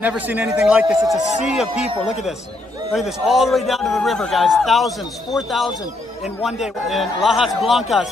Never seen anything like this. It's a sea of people. Look at this. Look at this. All the way down to the river, guys. Thousands, 4,000 in one day. In Lajas Blancas,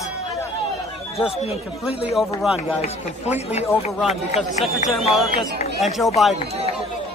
just being completely overrun, guys. Completely overrun because of Secretary Mayorkas and Joe Biden.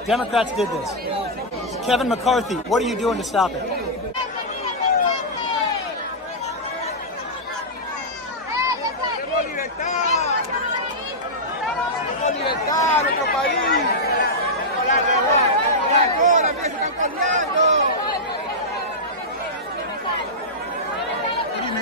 Democrats did this. Kevin McCarthy, what are you doing to stop it?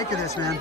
Make of this, man?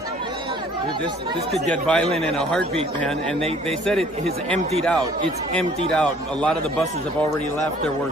Dude, this this could get violent in a heartbeat, man. And they, they said it is emptied out. It's emptied out. A lot of the buses have already left. There were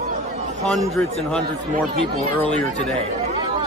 hundreds and hundreds more people earlier today.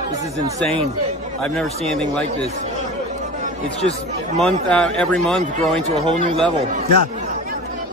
This is insane. I've never seen anything like this. It's just month uh, every month growing to a whole new level. Yeah.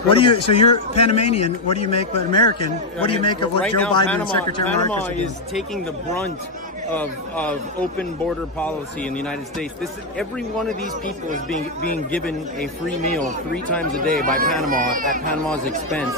What do you? So you're Panamanian. What do you make? But American. What do you make of what right Joe now, Biden Panama, and Secretary Panama Mayorkas are doing? is taking the brunt of, of open border policy in the United States. This every one of these people is being being given a free meal three times a day by Panama at Panama's expense,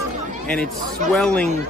and it's swelling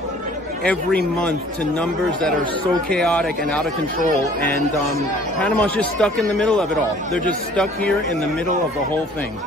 every month to numbers that are so chaotic and out of control. And um, Panama's just stuck in the middle of it all. They're just stuck here in the middle of the whole thing.